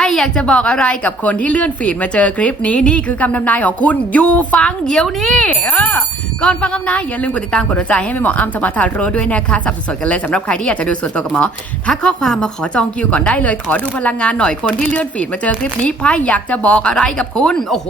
พ่อยากจะบอกอะไรกับคนที่เลื่อนฟีดมาเจอคลิปนี้นี่คือคำทำนายของคุณอยู่ฟังเดี๋ยวนี้เออก่อนฟังคำนายอย่าลืมกดติดตามกดหัวใจให้แม่หมออ้ำธรรมทานโรด้วยนะคะสับสนกันเลยสำหรับใครที่อยากจะดูส่วนตัวกับหมอทักข้อความมาขอจองคิวก่อนได้เลย ขอดูพลังงานหน่อยคนที่เลื่อนฟีดมาเจอคลิปนี้ไพ่อยากจะบอกอะไรกับคุณ โอ้โห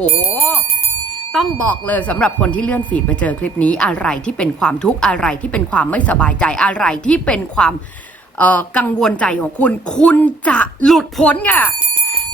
ต้องบอกเลยสำหรับคนที่เลื่อนฟีดมาเจอคลิปนี้อะไรที่เป็นความทุกข์อะไรที่เป็นความไม่สบายใจอะไรที่เป็นความกังวลใจของคุณ คุณจะหลุดพ้นไง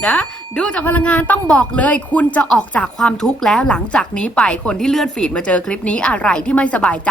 นะดูจากพลังงานต้องบอกเลย คุณจะออกจากความทุกข์แล้วหลังจากนี้ไปคนที่เลื่อนฟีดมาเจอคลิปนี้อะไรที่ไม่สบายใจ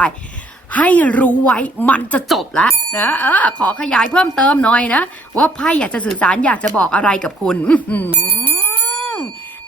ให้รู้ไว้มันจะจบแล้วนะเออขอขยายเพิ่มเติมหน่อยนะ ว่าไพ่อยากจะสื่อสารอยากจะบอกอะไรกับคุณ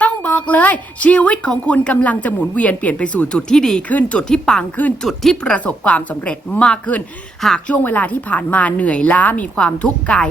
ต้องบอกเลย ชีวิตของคุณกำลังจะหมุนเวียนเปลี่ยนไปสู่จุดที่ดีขึ้น จุดที่ปังขึ้น จุดที่ประสบความสำเร็จมากขึ้น หากช่วงเวลาที่ผ่านมาเหนื่อยล้ามีความทุกข์กาย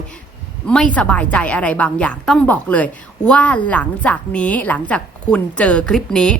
ไม่สบายใจอะไรบางอย่างต้องบอกเลย ว่าหลังจากนี้หลังจากคุณเจอคลิปนี้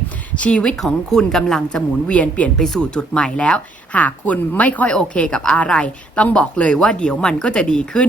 ชีวิตของคุณกำลังจะหมุนเวียนเปลี่ยนไปสู่จุดใหม่แล้ว หากคุณไม่ค่อยโอเคกับอะไร ต้องบอกเลยว่าเดี๋ยวมันก็จะดีขึ้น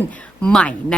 ใหม่ใน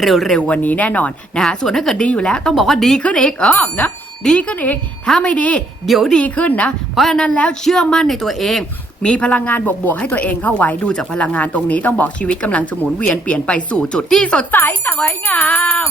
เร็วๆวันนี้แน่นอนนะคะส่วนถ้าเกิดดีอยู่แล้วต้องบอกว่าดีขึ้นอีกเออนะดีขึ้นอีก ถ้าไม่ดี เดี๋ยวดีขึ้นนะ เพราะฉะนั้นแล้วเชื่อมั่นในตัวเอง มีพลังงานบวกๆให้ตัวเองเข้าไว้ดูจากพลังงานตรงนี้ต้องบอกชีวิตกำลังจะหมุนเวียนเปลี่ยนไปสู่จุดที่สดใสสวยงาม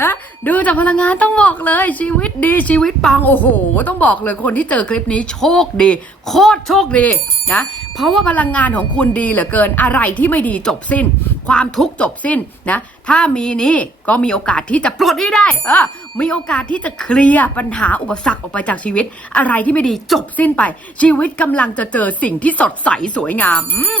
นะดูจากพลังงานต้องบอกเลยชีวิตดีชีวิตปังโอ้โห ต้องบอกเลยคนที่เจอคลิปนี้โชคดี โคตรโชคดีนะเพราะว่าพลังงานของคุณดีเหลือเกินอะไรที่ไม่ดีจบสิ้น ความทุกข์จบสิ้นนะถ้ามีนี่ก็มีโอกาสที่จะปลดนี้ได้เออมีโอกาสที่จะเคลียร์ปัญหาอุปสรรคออกไปจากชีวิต อะไรที่ไม่ดีจบสิ้นไป ชีวิตกำลังจะเจอสิ่งที่สดใสสวยงามอืม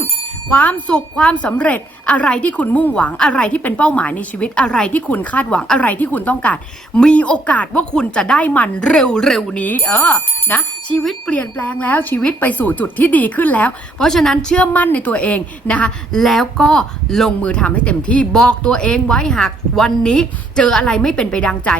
ความสุขความสำเร็จอะไรที่คุณมุ่งหวังอะไรที่เป็นเป้าหมายในชีวิตอะไรที่คุณคาดหวังอะไรที่คุณต้องการ มีโอกาสว่าคุณจะได้มันเร็วๆนี้ เออนะชีวิตเปลี่ยนแปลงแล้วชีวิตไปสู่จุดที่ดีขึ้นแล้ว เพราะฉะนั้นเชื่อมั่นในตัวเองนะคะแล้วก็ลงมือทำให้เต็มที่บอกตัวเองไว้หากวันนี้ เจออะไรไม่เป็นไปดังใจ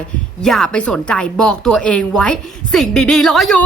อย่าไปสนใจบอกตัวเองไว้ สิ่งดีๆรออยู่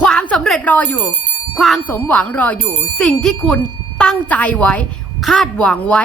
ความสำเร็จรออยู่ ความสมหวังรออยู่ สิ่งที่คุณตั้งใจไว้ คาดหวังไว้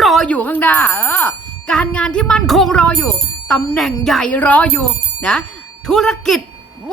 รออยู่ข้างหน้า เออ การงานที่มั่นคงรออยู่ตำแหน่งใหญ่รออยู่นะ ธุรกิจ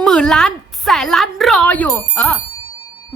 หมื่นล้าน แสนล้านรออยู่ เออ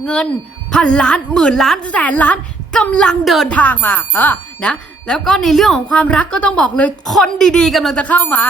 เงินพันล้านหมื่นล้านแสนล้านกำลังเดินทางมาเออนะแล้วก็ในเรื่องของความรักก็ต้องบอกเลยคนดีๆกำลังจะเข้ามา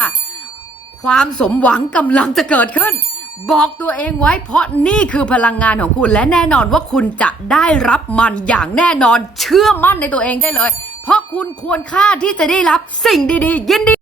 ความสมหวังกำลังจะเกิดขึ้น บอกตัวเองไว้เพราะนี่คือพลังงานของคุณและแน่นอนว่าคุณจะได้รับมันอย่างแน่นอนเชื่อมั่นในตัวเองได้เลย เพราะคุณควรค่าที่จะได้รับสิ่งดีๆ ยินดี